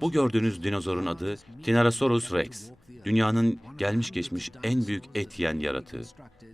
Bu gördüğünüz dinozorun adı Tyrannosaurus rex. Dünyanın gelmiş geçmiş en büyük et yiyen yaratığı.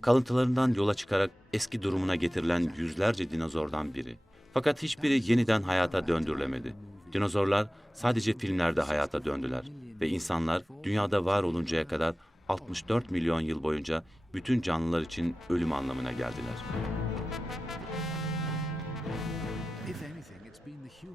Kalıntılarından yola çıkarak eski durumuna getirilen yüzlerce dinozordan biri. Fakat hiçbiri yeniden hayata döndürülemedi. Dinozorlar sadece filmlerde hayata döndüler ve insanlar dünyada var oluncaya kadar 64 milyon yıl boyunca bütün canlılar için ölüm anlamına geldiler.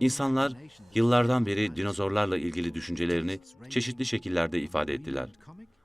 İnsanlar yıllardan beri dinozorlarla ilgili düşüncelerini çeşitli şekillerde ifade ettiler.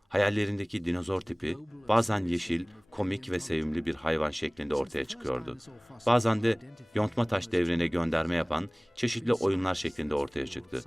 Hayallerindeki dinozor tipi bazen yeşil, komik ve sevimli bir hayvan şeklinde ortaya çıkıyordu. Bazen de yontma taş devrine gönderme yapan çeşitli oyunlar şeklinde ortaya çıktı.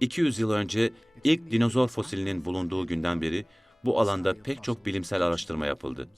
200 yıl önce ilk dinozor fosilinin bulunduğu günden beri bu alanda pek çok bilimsel araştırma yapıldı.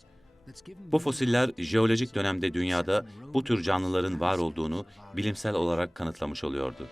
Bu fosiller jeolojik dönemde dünyada bu tür canlıların var olduğunu bilimsel olarak kanıtlamış oluyordu.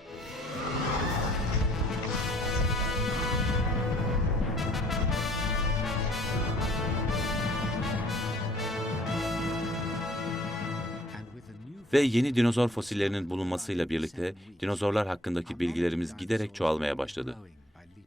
Ve yeni dinozor fosillerinin bulunmasıyla birlikte dinozorlar hakkındaki bilgilerimiz giderek çoğalmaya başladı.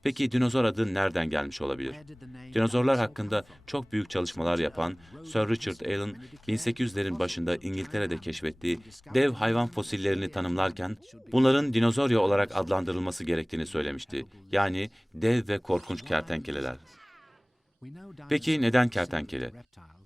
Peki dinozor adı nereden gelmiş olabilir? Dinozorlar hakkında çok büyük çalışmalar yapan Sir Richard Allen 1800'lerin başında İngiltere'de keşfettiği dev hayvan fosillerini tanımlarken bunların dinozorya olarak adlandırılması gerektiğini söylemişti. Yani dev ve korkunç kertenkeleler. Peki neden kertenkele?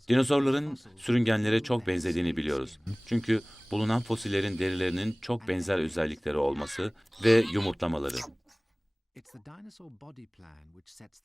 Dinozorların sürüngenlere çok benzediğini biliyoruz. Çünkü bulunan fosillerin derilerinin çok benzer özellikleri olması ve yumurtlamaları.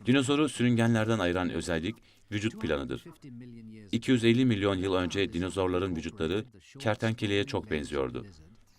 Dinozoru sürüngenlerden ayıran özellik vücut planıdır. 250 milyon yıl önce dinozorların vücutları kertenkeleye çok benziyordu.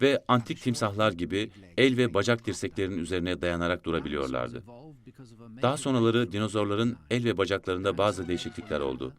Ve antik timsahlar gibi el ve bacak dirseklerinin üzerine dayanarak durabiliyorlardı. Daha sonraları dinozorların el ve bacaklarında bazı değişiklikler oldu.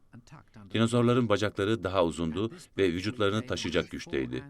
Dinozorların bacakları daha uzundu ve vücutlarını taşıyacak güçteydi.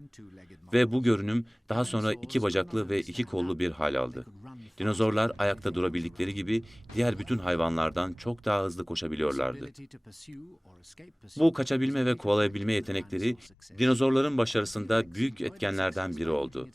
Ve bu görünüm daha sonra iki bacaklı ve iki kollu bir hal aldı. Dinozorlar ayakta durabildikleri gibi diğer bütün hayvanlardan çok daha hızlı koşabiliyorlardı. Bu kaçabilme ve kovalayabilme yetenekleri dinozorların başarısında büyük etkenlerden biri oldu.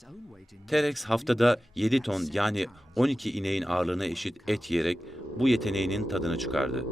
T-Rex haftada 7 ton yani 12 ineğin ağırlığına eşit et yiyerek bu yeteneğinin tadını çıkardı.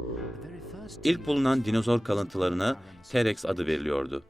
İlk bulunan dinozor kalıntılarına T-Rex adı veriliyordu.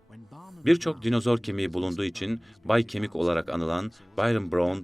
Birçok dinozor kemiği bulunduğu için Bay Kemik olarak anılan Byron Brown,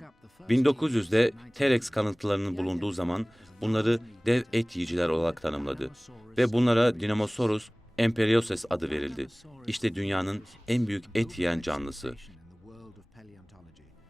1900'de T-Rex kalıntılarının bulunduğu zaman bunları dev et yiyiciler olarak tanımladı ve bunlara Dinosaurus Imperioses adı verildi. İşte dünyanın en büyük et yiyen canlısı.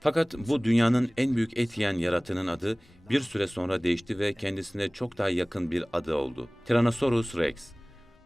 Fakat bu dünyanın en büyük et yiyen yaratığının adı bir süre sonra değişti ve kendisine çok daha yakın bir adı oldu. Tyrannosaurus rex.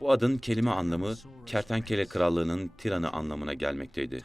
Bu adın kelime anlamı kertenkele krallığının tiranı anlamına gelmekteydi.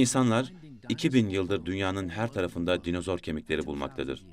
İnsanlar 2000 yıldır dünyanın her tarafında dinozor kemikleri bulmaktadır.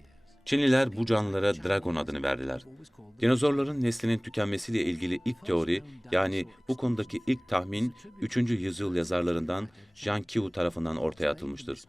Çinliler bu canlılara dragon adını verdiler. Dinozorların neslinin tükenmesiyle ilgili ilk teori, yani bu konudaki ilk tahmin 3. yüzyıl yazarlarından Jean Qiu tarafından ortaya atılmıştır.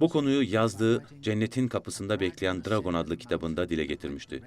Bu konuyu yazdığı Cennetin Kapısında Bekleyen Dragon adlı kitabında dile getirmişti.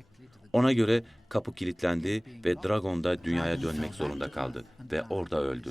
Ona göre kapı kilitlendi ve Dragon da dünyaya dönmek zorunda kaldı ve orada öldü.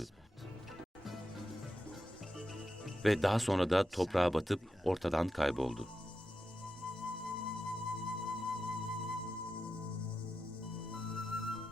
Ve daha sonra da toprağa batıp ortadan kayboldu.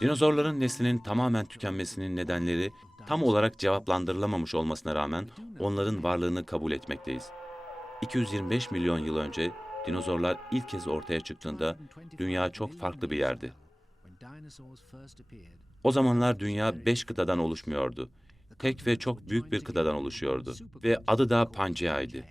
Dinozorların neslinin tamamen tükenmesinin nedenleri tam olarak cevaplandırılamamış olmasına rağmen onların varlığını kabul etmekteyiz. 225 milyon yıl önce dinozorlar ilk kez ortaya çıktığında dünya çok farklı bir yerdi. O zamanlar dünya beş kıtadan oluşmuyordu. Tek ve çok büyük bir kıtadan oluşuyordu ve adı da Pangea'ydı.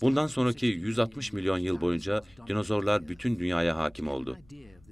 Bundan sonraki 160 milyon yıl boyunca dinozorlar bütün dünyaya hakim oldu.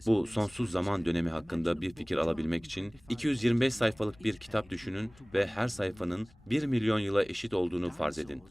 Bu sonsuz zaman dönemi hakkında bir fikir alabilmek için 225 sayfalık bir kitap düşünün ve her sayfanın 1 milyon yıla eşit olduğunu farz edin.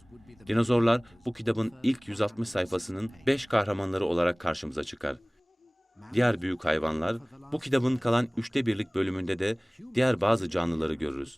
Dinozorlar bu kitabın ilk 160 sayfasının 5 kahramanları olarak karşımıza çıkar. Diğer büyük hayvanlar, bu kitabın kalan üçte birlik bölümünde de diğer bazı canlıları görürüz.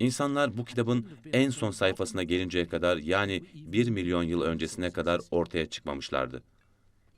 İnsanlar bu kitabın en son sayfasına gelinceye kadar yani 1 milyon yıl öncesine kadar ortaya çıkmamışlardı.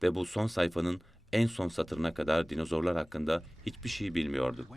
Ve bu son sayfanın en son satırına kadar dinozorlar hakkında hiçbir şey bilmiyordu.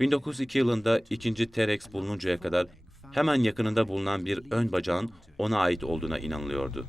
1902 yılında ikinci T-Rex bulununcaya kadar hemen yakınında bulunan bir ön bacağın ona ait olduğuna inanılıyordu.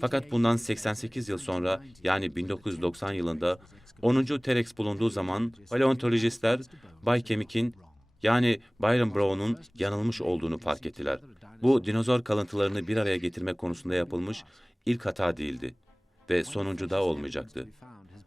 Fakat bundan 88 yıl sonra yani 1990 yılında 10. T-Rex bulunduğu zaman paleontolojistler Bay Kemik'in yani Byron Brown'un yanılmış olduğunu fark ettiler. Bu dinozor kalıntılarını bir araya getirme konusunda yapılmış ilk hata değildi ve sonuncu da olmayacaktı.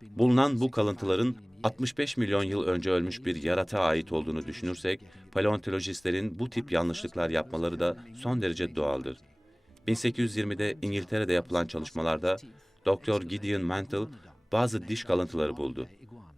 Bulunan bu kalıntıların 65 milyon yıl önce ölmüş bir yaratığa ait olduğunu düşünürsek, paleontolojistlerin bu tip yanlışlıklar yapmaları da son derece doğaldır. 1820'de İngiltere'de yapılan çalışmalarda Dr. Gideon Mantle bazı diş kalıntıları buldu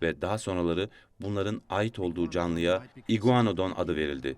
ve daha sonraları bunların ait olduğu canlıya iguanodon adı verildi.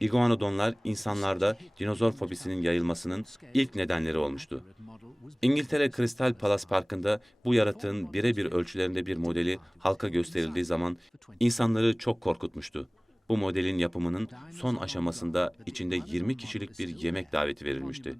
Iguanodonlar insanlarda dinozor fobisinin yayılmasının ilk nedenleri olmuştu. İngiltere Crystal Palace Parkı'nda bu yaratığın birebir ölçülerinde bir modeli halka gösterildiği zaman insanları çok korkutmuştu. Bu modelin yapımının son aşamasında içinde 20 kişilik bir yemek daveti verilmişti.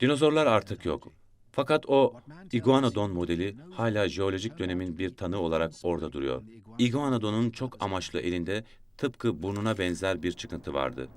Dinozorlar artık yok. Fakat o Iguanodon modeli hala jeolojik dönemin bir tanığı olarak orada duruyor. Iguanodon'un çok amaçlı elinde tıpkı burnuna benzer bir çıkıntı vardı.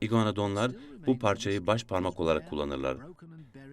Iguanodonlar bu parçayı baş parmak olarak kullanırlar.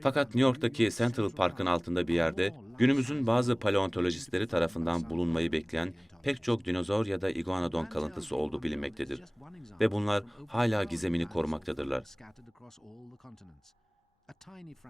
Fakat New York'taki Central Park'ın altında bir yerde günümüzün bazı paleontolojistleri tarafından bulunmayı bekleyen pek çok dinozor ya da iguanodon kalıntısı olduğu bilinmektedir. Ve bunlar hala gizemini korumaktadırlar.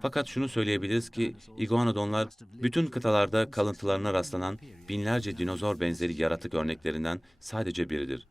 Fakat şunu söyleyebiliriz ki iguanodonlar bütün kıtalarda kalıntılarına rastlanan binlerce dinozor benzeri yaratık örneklerinden sadece biridir.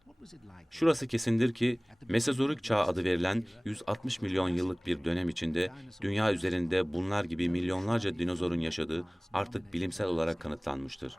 Şurası kesindir ki Mesozorik çağ adı verilen 160 milyon yıllık bir dönem içinde dünya üzerinde bunlar gibi milyonlarca dinozorun yaşadığı artık bilimsel olarak kanıtlanmıştır.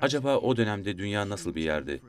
Acaba o dönemde dünya nasıl bir yerdi?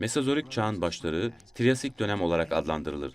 Mesozorik çağın başları Triyasik dönem olarak adlandırılır.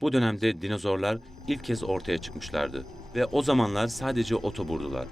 Bu dönemde dinozorlar ilk kez ortaya çıkmışlardı ve o zamanlar sadece otoburdular.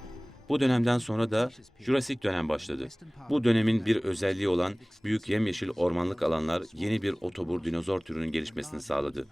Bu dönemden sonra da Jurassik dönem başladı. Bu dönemin bir özelliği olan büyük yemyeşil ormanlık alanlar yeni bir otobur dinozor türünün gelişmesini sağladı.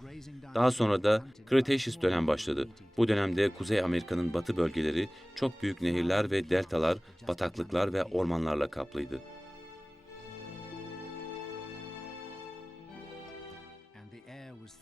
Daha sonra da Cretaceous dönem başladı. Bu dönemde Kuzey Amerika'nın batı bölgeleri çok büyük nehirler ve deltalar, bataklıklar ve ormanlarla kaplıydı.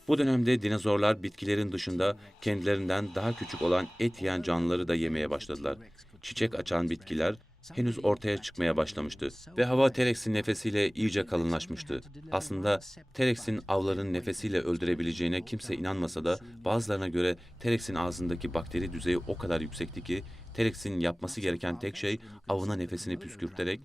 Bu dönemde dinozorlar bitkilerin dışında kendilerinden daha küçük olan et yiyen canlıları da yemeye başladılar. Çiçek açan bitkiler henüz ortaya çıkmaya başlamıştı ve hava T-Rex'in nefesiyle iyice kalınlaşmıştı. Aslında T-Rex'in avların nefesiyle öldürebileceğine kimse inanmasa da bazılarına göre T-Rex'in ağzındaki bakteri düzeyi o kadar yüksekti ki T-Rex'in yapması gereken tek şey avına nefesini püskürterek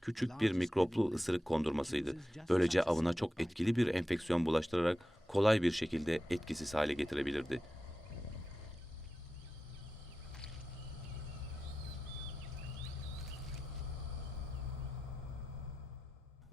küçük bir mikroplu ısırık kondurmasıydı. Böylece avına çok etkili bir enfeksiyon bulaştırarak kolay bir şekilde etkisiz hale getirebilirdi.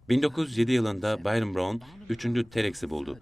...1907 yılında Byron Brown 3. T-Rex'i buldu.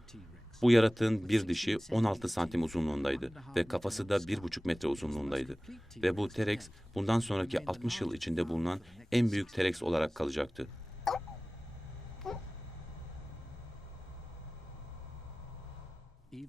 Bu yaratığın bir dişi 16 santim uzunluğundaydı ve kafası da 1,5 metre uzunluğundaydı. Ve bu T-Rex bundan sonraki 60 yıl içinde bulunan en büyük T-Rex olarak kalacaktı.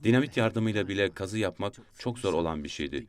Dinamit yardımıyla bile kazı yapmak çok zor olan bir şeydi.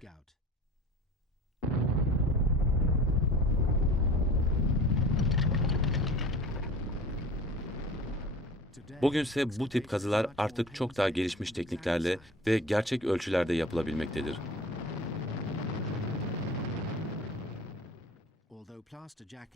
Bugünse bu tip kazılar artık çok daha gelişmiş tekniklerle ve gerçek ölçülerde yapılabilmektedir.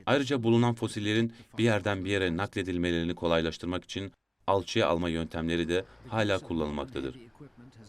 Ayrıca bulunan fosillerin bir yerden bir yere nakledilmelerini kolaylaştırmak için alçıya alma yöntemleri de hala kullanılmaktadır.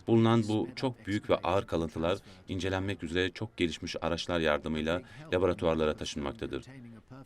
Bulunan bu çok büyük ve ağır kalıntılar incelenmek üzere çok gelişmiş araçlar yardımıyla laboratuvarlara taşınmaktadır.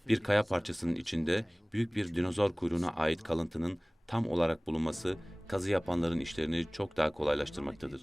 Bir kaya parçasının içinde büyük bir dinozor kuyruğuna ait kalıntının tam olarak bulunması kazı yapanların işlerini çok daha kolaylaştırmaktadır.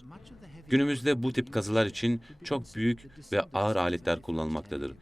Günümüzde bu tip kazılar için çok büyük ve ağır aletler kullanılmaktadır.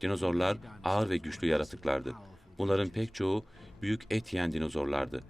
Dinozorlar ağır ve güçlü yaratıklardı. Bunların pek çoğu büyük et yiyen dinozorlardı.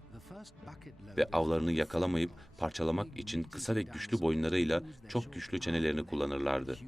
ve avlarını yakalamayıp parçalamak için kısa ve güçlü boyunlarıyla çok güçlü çenelerini kullanırlardı.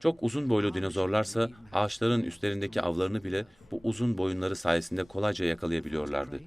Çok uzun boylu dinozorlarsa ağaçların üstlerindeki avlarını bile bu uzun boyunları sayesinde kolayca yakalayabiliyorlardı.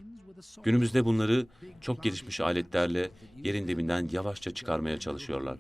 Günümüzde bunları çok gelişmiş aletlerle yerin dibinden yavaşça çıkarmaya çalışıyorlar.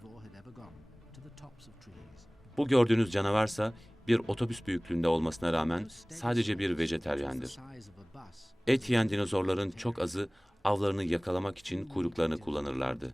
Bu gördüğünüz canavarsa bir otobüs büyüklüğünde olmasına rağmen sadece bir vejeteryendir. Et yiyen dinozorların çok azı avlarını yakalamak için kuyruklarını kullanırlardı.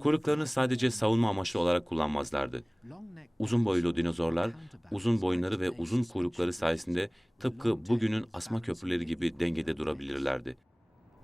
Kuyruklarını sadece savunma amaçlı olarak kullanmazlardı. Uzun boylu dinozorlar, uzun boyunları ve uzun kuyrukları sayesinde tıpkı bugünün asma köprüleri gibi dengede durabilirlerdi.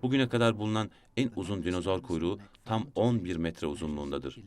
Bugüne kadar bulunan en uzun dinozor kuyruğu tam 11 metre uzunluğundadır.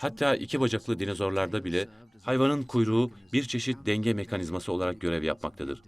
Hatta iki bacaklı dinozorlarda bile hayvanın kuyruğu bir çeşit denge mekanizması olarak görev yapmaktadır.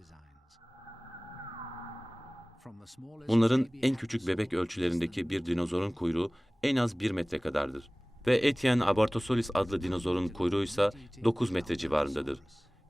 Bunların en küçük bebek ölçülerindeki bir dinozorun kuyruğu en az 1 metre kadardır. Ve Etienne abortosolis adlı dinozorun kuyruğu ise 9 metre civarındadır.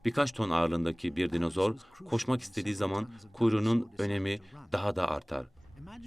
Birkaç ton ağırlığındaki bir dinozor koşmak istediği zaman kuyruğunun önemi daha da artar.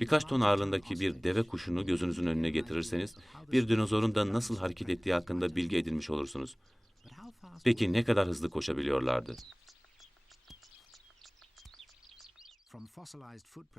Birkaç ton ağırlığındaki bir deve kuşunu gözünüzün önüne getirirseniz, bir dinozorun da nasıl hareket ettiği hakkında bilgi edinmiş olursunuz. Peki ne kadar hızlı koşabiliyorlardı?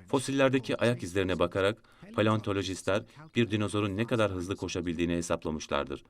Fosillerdeki ayak izlerine bakarak paleontolojistler bir dinozorun ne kadar hızlı koşabildiğini hesaplamışlardır.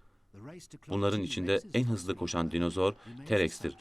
Bunların içinde en hızlı koşan dinozor T-Rex'tir.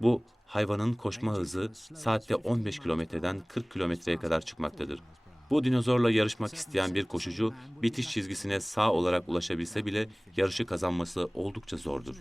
Bu hayvanın koşma hızı saatte 15 kilometreden 40 kilometreye kadar çıkmaktadır. Bu dinozorla yarışmak isteyen bir koşucu bitiş çizgisine sağ olarak ulaşabilse bile yarışı kazanması oldukça zordur.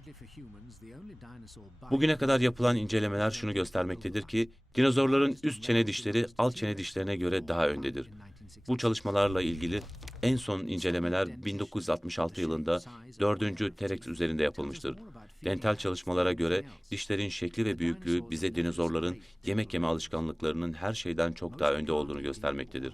Bugüne kadar yapılan incelemeler şunu göstermektedir ki dinozorların üst çene dişleri alt çene dişlerine göre daha öndedir. Bu çalışmalarla ilgili en son incelemeler 1966 yılında 4. T-Rex üzerinde yapılmıştır. Dental çalışmalara göre dişlerin şekli ve büyüklüğü bize dinozorların yemek yeme alışkanlıklarının her şeyden çok daha önde olduğunu göstermektedir.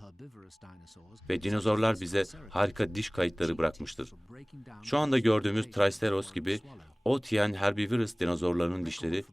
Ve dinozorlar bize harika diş kayıtları bırakmıştır. Şu anda gördüğümüz Triceros gibi ot yiyen herbivorous dinozorlarının dişleri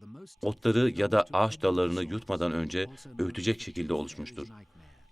otları ya da ağaç dallarını yutmadan önce öğütecek şekilde oluşmuştur.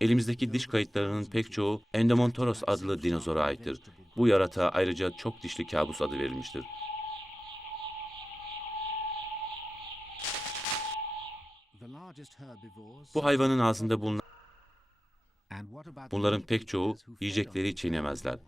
Elimizdeki diş kayıtlarının pek çoğu Endomontoros adlı dinozora aittir. Bu yaratığa ayrıca çok dişli kabus adı verilmiştir. Bu hayvanın ağzında bulunan bunların pek çoğu yiyecekleri çiğnemezler.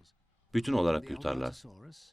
Bütün olarak yutarlar.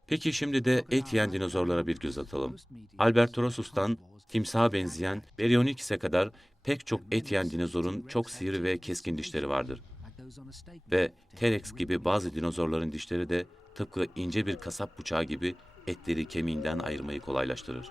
Peki şimdi de et yiyen dinozorlara bir göz atalım. Albertorosus'tan timsaha benzeyen Baryonyx'e kadar pek çok et yiyen dinozorun çok sivri ve keskin dişleri vardır. Ve T-Rex gibi bazı dinozorların dişleri de tıpkı ince bir kasap bıçağı gibi etleri kemiğinden ayırmayı kolaylaştırır.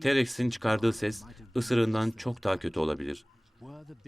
T-Rex'in çıkardığı ses ısırığından çok daha kötü olabilir.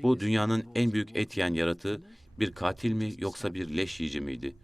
Bu dünyanın en büyük et yiyen yaratığı bir katil mi yoksa bir leş yiyici miydi?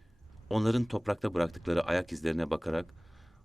Onların toprakta bıraktıkları ayak izlerine bakarak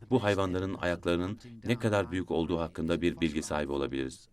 bu hayvanların ayaklarının ne kadar büyük olduğu hakkında bir bilgi sahibi olabiliriz.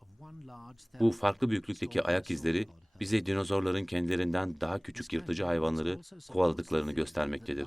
Bu farklı büyüklükteki ayak izleri bize dinozorların kendilerinden daha küçük yırtıcı hayvanları kovaladıklarını göstermektedir.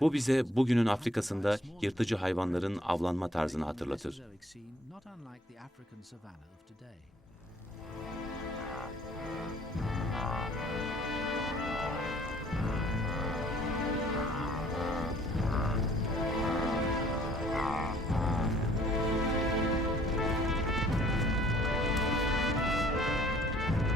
Bu bize bugünün Afrika'sında yırtıcı hayvanların avlanma tarzını hatırlatır.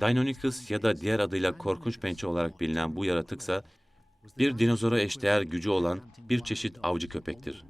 Deinonychus ya da diğer adıyla korkunç pençe olarak bilinen bu yaratıksa bir dinozora eşdeğer gücü olan bir çeşit avcı köpektir.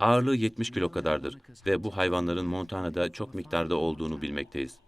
Ağırlığı 70 kilo kadardır ve bu hayvanların Montana'da çok miktarda olduğunu bilmekteyiz.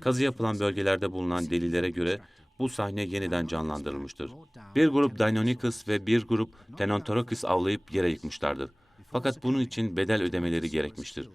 Kazı yapılan bölgelerde bulunan delillere göre bu sahne yeniden canlandırılmıştır. Bir grup Deinonychus ve bir grup Tenontorakis avlayıp yere yıkmışlardır. Fakat bunun için bedel ödemeleri gerekmiştir.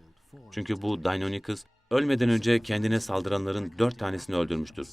Çünkü bu Deinonychus ölmeden önce kendine saldıranların dört tanesini öldürmüştür.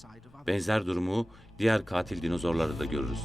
Benzer durumu diğer katil dinozorlarda da görürüz.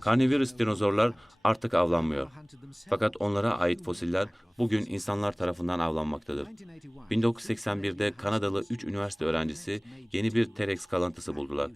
Karnivorous dinozorlar artık avlanmıyor. Fakat onlara ait fosiller bugün insanlar tarafından avlanmaktadır. 1981'de Kanadalı 3 üniversite öğrencisi yeni bir T-Rex kalıntısı buldular.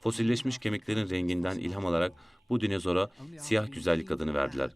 Fosilleşmiş kemiklerin renginden ilham alarak bu dinozora siyah güzellik adını verdiler.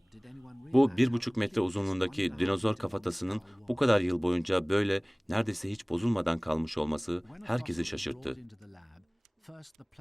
Bu bir buçuk metre uzunluğundaki dinozor kafatasının bu kadar yıl boyunca böyle neredeyse hiç bozulmadan kalmış olması herkesi şaşırttı.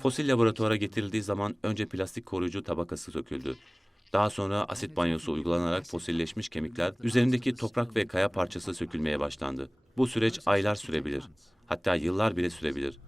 Fosil laboratuvara getirildiği zaman önce plastik koruyucu tabakası söküldü. Daha sonra asit banyosu uygulanarak fosilleşmiş kemikler üzerindeki toprak ve kaya parçası sökülmeye başlandı. Bu süreç aylar sürebilir. Hatta yıllar bile sürebilir.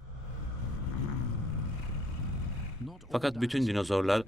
Fakat bütün dinozorlar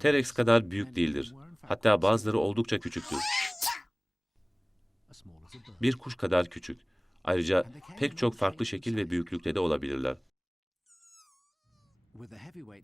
T-Rex kadar büyük değildir. Hatta bazıları oldukça küçüktür. Bir kuş kadar küçük. Ayrıca pek çok farklı şekil ve büyüklükte de olabilirler.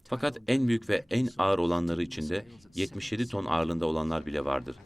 Fakat en büyük ve en ağır olanları içinde 77 ton ağırlığında olanlar bile vardır.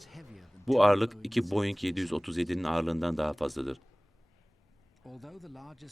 Bu ağırlık iki Boeing 737'nin ağırlığından daha fazladır.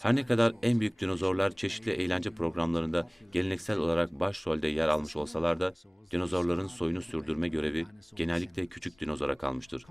Her ne kadar en büyük dinozorlar çeşitli eğlence programlarında geleneksel olarak başrolde yer almış olsalar da dinozorların soyunu sürdürme görevi genellikle küçük dinozora kalmıştır.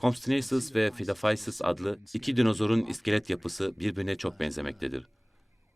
Compsognathus ve Phaeophysis adlı iki dinozorun iskelet yapısı birbirine çok benzemektedir.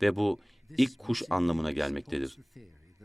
Ve bu ilk kuş anlamına gelmektedir.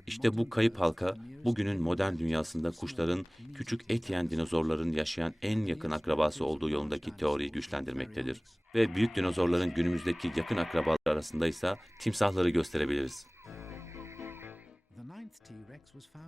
İşte bu kayıp halka bugünün modern dünyasında kuşların küçük et yiyen dinozorların yaşayan en yakın akrabası olduğu yolundaki teoriyi güçlendirmektedir. Ve büyük dinozorların günümüzdeki yakın akrabalar arasında ise timsahları gösterebiliriz.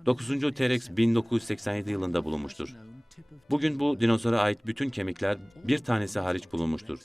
9. T-Rex 1987 yılında bulunmuştur. Bugün bu dinozora ait bütün kemikler bir tanesi hariç bulunmuştur.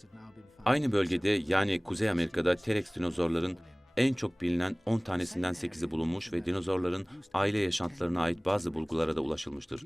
Aynı bölgede yani Kuzey Amerika'da T-Rex dinozorların en çok bilinen 10 tanesinden 8'i bulunmuş ve dinozorların aile yaşantılarına ait bazı bulgulara da ulaşılmıştır.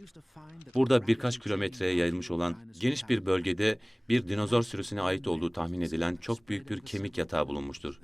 Burada birkaç kilometreye yayılmış olan geniş bir bölgede bir dinozor sürüsüne ait olduğu tahmin edilen çok büyük bir kemik yatağı bulunmuştur.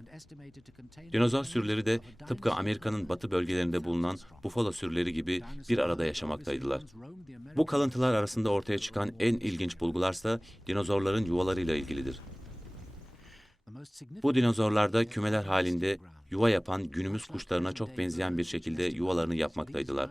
Dinozor sürüleri de tıpkı Amerika'nın batı bölgelerinde bulunan bufalo sürüleri gibi bir arada yaşamaktaydılar. Bu kalıntılar arasında ortaya çıkan en ilginç bulgularsa dinozorların yuvalarıyla ilgilidir. Bu dinozorlarda kümeler halinde yuva yapan günümüz kuşlarına çok benzeyen bir şekilde yuvalarını yapmaktaydılar.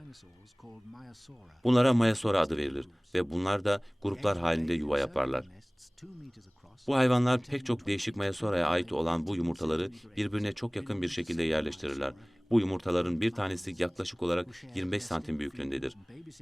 Bunlara Mayasora adı verilir ve bunlar da gruplar halinde yuva yaparlar. Bu hayvanlar pek çok değişik Mayasora'ya ait olan bu yumurtaları birbirine çok yakın bir şekilde yerleştirirler. Bu yumurtaların bir tanesi yaklaşık olarak 25 santim büyüklüğündedir.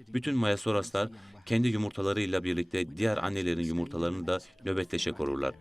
Bütün Mayasoraslar kendi yumurtalarıyla birlikte diğer annelerin yumurtalarını da nöbetleşe korurlar.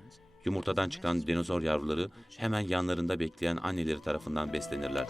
Yumurtadan çıkan dinozor yavruları hemen yanlarında bekleyen anneleri tarafından beslenirler.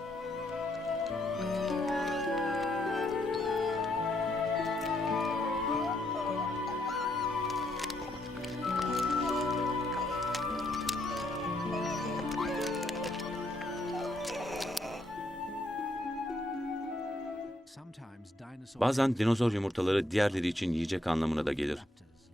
Bazen dinozor yumurtaları diğerleri için yiyecek anlamına da gelir.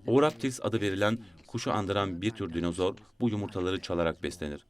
Ouraptils adı verilen kuşu andıran bir tür dinozor bu yumurtaları çalarak beslenir.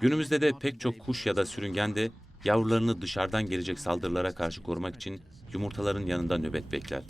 Günümüzde de pek çok kuş ya da sürüngen de yavrularını dışarıdan gelecek saldırılara karşı korumak için yumurtaların yanında nöbet bekler.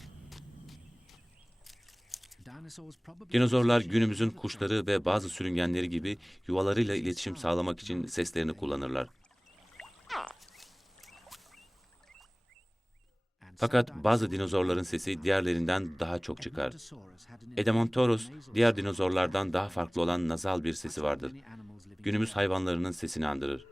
Dinozorlar günümüzün kuşları ve bazı sürüngenleri gibi yuvalarıyla iletişim sağlamak için seslerini kullanırlar. Fakat bazı dinozorların sesi diğerlerinden daha çok çıkar. Edmontosaurus, diğer dinozorlardan daha farklı olan nazal bir sesi vardır. Günümüz hayvanlarının sesini andırır.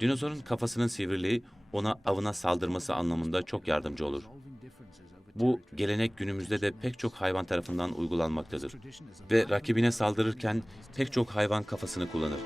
Dinozorun kafasının sivriliği ona avına saldırması anlamında çok yardımcı olur. Bu gelenek günümüzde de pek çok hayvan tarafından uygulanmaktadır. Ve rakibine saldırırken pek çok hayvan kafasını kullanır.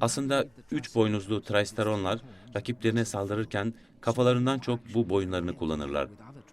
Aslında üç boynuzlu tristeronlar rakiplerine saldırırken kafalarından çok bu boyunlarını kullanırlar.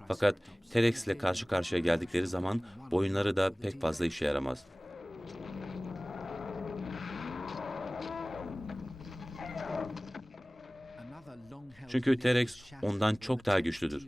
Fakat T-Rex ile karşı karşıya geldikleri zaman boyunları da pek fazla işe yaramaz. Çünkü T-Rex ondan çok daha güçlüdür.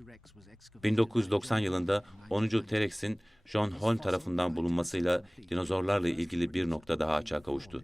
1990 yılında 10. T-Rex'in John Holm tarafından bulunmasıyla dinozorlarla ilgili bir nokta daha açığa kavuştu.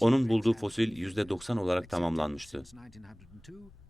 Onun bulduğu fosil %90 olarak tamamlanmıştı.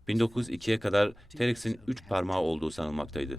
1902'ye kadar T-Rex'in üç parmağı olduğu sanılmaktaydı.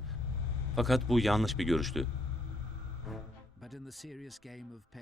Fakat bu yanlış bir görüştü.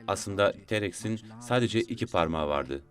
Aslında T-Rex'in sadece iki parmağı vardı.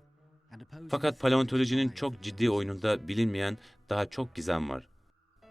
Fakat paleontolojinin çok ciddi oyununda bilinmeyen daha çok gizem var.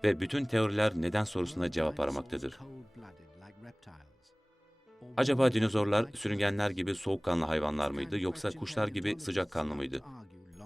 Ve bütün teoriler neden sorusuna cevap aramaktadır. Acaba dinozorlar sürüngenler gibi soğukkanlı hayvanlar mıydı yoksa kuşlar gibi sıcakkanlı mıydı?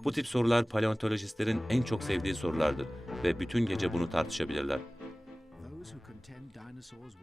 Bu tip sorular paleontolojistlerin en çok sevdiği sorulardır ve bütün gece bunu tartışabilirler.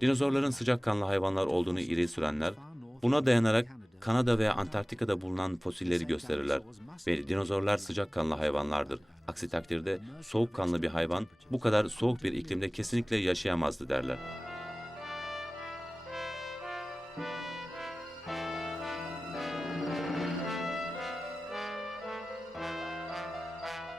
Dinozorların sıcakkanlı hayvanlar olduğunu ileri sürenler, buna dayanarak Kanada veya Antarktika'da bulunan fosilleri gösterirler ve dinozorlar sıcakkanlı hayvanlardır. Aksi takdirde soğukkanlı bir hayvan bu kadar soğuk bir iklimde kesinlikle yaşayamazdı derler.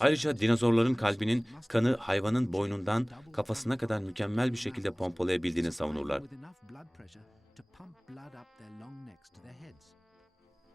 Ayrıca dinozorların kalbinin kanı hayvanın boynundan kafasına kadar mükemmel bir şekilde pompalayabildiğini savunurlar.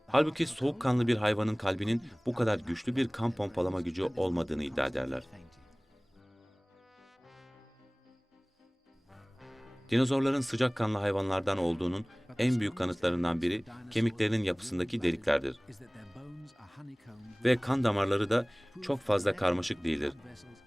Halbuki soğukkanlı bir hayvanın kalbinin bu kadar güçlü bir kan pompalama gücü olmadığını iddia ederler. Dinozorların sıcakkanlı hayvanlardan olduğunun en büyük kanıtlarından biri kemiklerinin yapısındaki deliklerdir. Ve kan damarları da çok fazla karmaşık değildir.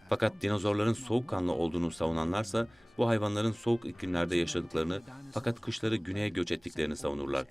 Fakat dinozorların soğukkanlı olduğunu savunanlarsa bu hayvanların soğuk iklimlerde yaşadıklarını fakat kışları güneye göç ettiklerini savunurlar.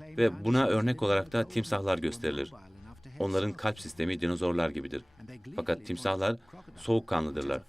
Ve buna örnek olarak da timsahlar gösterilir. Onların kalp sistemi dinozorlar gibidir. Fakat timsahlar soğukkanlıdırlar.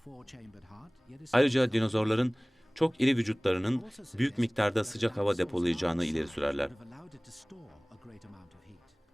Ayrıca dinozorların çok iri vücutlarının büyük miktarda sıcak hava depolayacağını ileri sürerler.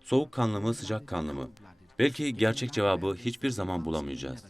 Soğukkanlı mı, sıcakkanlı mı? Belki gerçek cevabı hiçbir zaman bulamayacağız.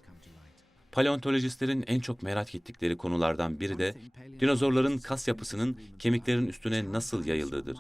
Paleontolojistlerin en çok merak ettikleri konulardan biri de dinozorların kas yapısının kemiklerin üstüne nasıl yayıldığıdır.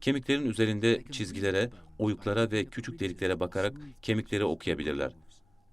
Kemiklerin üzerinde çizgilere, oyuklara ve küçük deliklere bakarak kemikleri okuyabilirler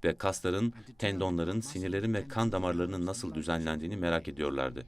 ve kasların, tendonların, sinirlerin ve kan damarlarının nasıl düzenlendiğini merak ediyorlardı.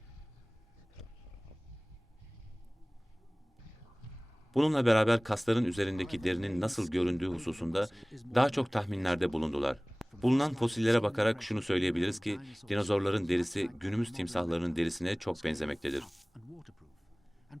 Bununla beraber kasların üzerindeki derinin nasıl göründüğü hususunda daha çok tahminlerde bulundular. Bulunan fosillere bakarak şunu söyleyebiliriz ki dinozorların derisi günümüz timsahlarının derisine çok benzemektedir.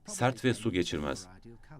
Sert ve su geçirmez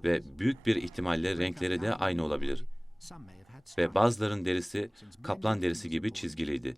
ve büyük bir ihtimalle renkleri de aynı olabilir. Ve bazıların derisi kaplan derisi gibi çizgiliydi.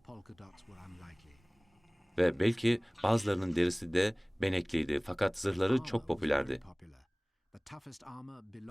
Ve belki bazılarının derisi de benekliydi fakat zırhları çok popülerdi.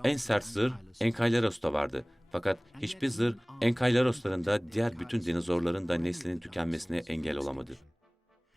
En sert zırh Enkailoros'ta vardı. Fakat hiçbir zırh Enkailoros'ların da diğer bütün dinozorların da neslinin tükenmesine engel olamadı.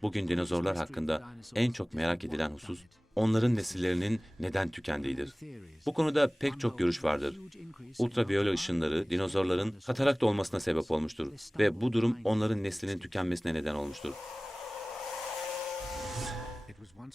Bugün dinozorlar hakkında en çok merak edilen husus onların nesillerinin neden tükendiğidir. Bu konuda pek çok görüş vardır. Ultraviyole ışınları dinozorların katarakt olmasına sebep olmuştur ve bu durum onların neslinin tükenmesine neden olmuştur.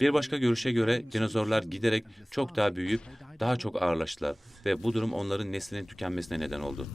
Bir başka görüşe göre dinozorlar giderek çok daha büyüyüp daha çok ağırlaştılar ve bu durum onların neslinin tükenmesine neden oldu.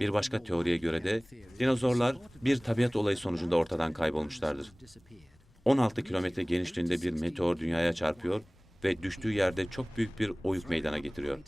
Bir başka teoriye göre de dinozorlar bir tabiat olayı sonucunda ortadan kaybolmuşlardır. 16 kilometre genişliğinde bir meteor dünyaya çarpıyor ve düştüğü yerde çok büyük bir oyuk meydana getiriyor.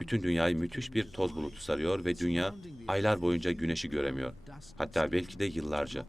Bütün dünyayı müthiş bir toz bulutu sarıyor ve dünya aylar boyunca güneşi göremiyor. Hatta belki de yıllarca.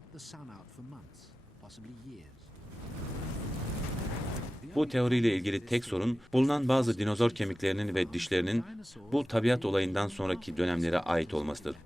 Bu teoriyle ilgili tek sorun bulunan bazı dinozor kemiklerinin ve dişlerinin bu tabiat olayından sonraki dönemlere ait olmasıdır.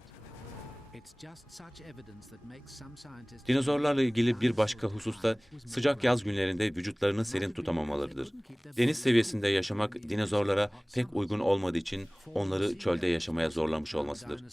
Dinozorlarla ilgili bir başka hususta sıcak yaz günlerinde vücutlarını serin tutamamalarıdır. Deniz seviyesinde yaşamak dinozorlara pek uygun olmadığı için onları çölde yaşamaya zorlamış olmasıdır.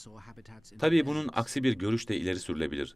Tabii bunun aksi bir görüş de ileri sürülebilir.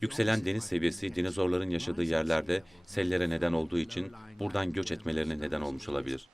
Yükselen deniz seviyesi dinozorların yaşadığı yerlerde sellere neden olduğu için buradan göç etmelerine neden olmuş olabilir.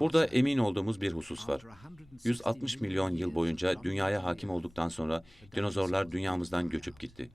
Burada emin olduğumuz bir husus var. 160 milyon yıl boyunca dünyaya hakim olduktan sonra dinozorlar dünyamızdan göçüp gitti.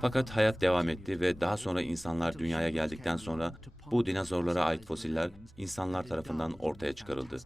Fakat hayat devam etti ve daha sonra insanlar dünyaya geldikten sonra bu dinozorlara ait fosiller insanlar tarafından ortaya çıkarıldı.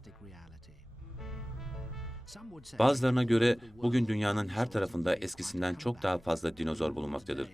Bazılarına göre bugün dünyanın her tarafında eskisinden çok daha fazla dinozor bulunmaktadır.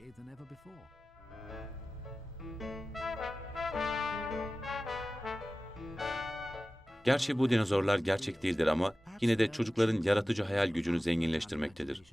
Gerçi bu dinozorlar gerçek değildir ama yine de çocukların yaratıcı hayal gücünü zenginleştirmektedir.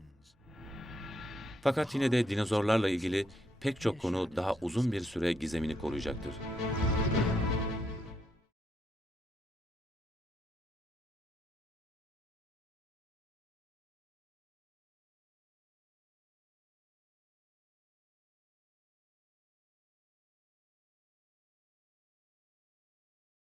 Fakat yine de dinozorlarla ilgili pek çok konu daha uzun bir süre gizemini koruyacaktır.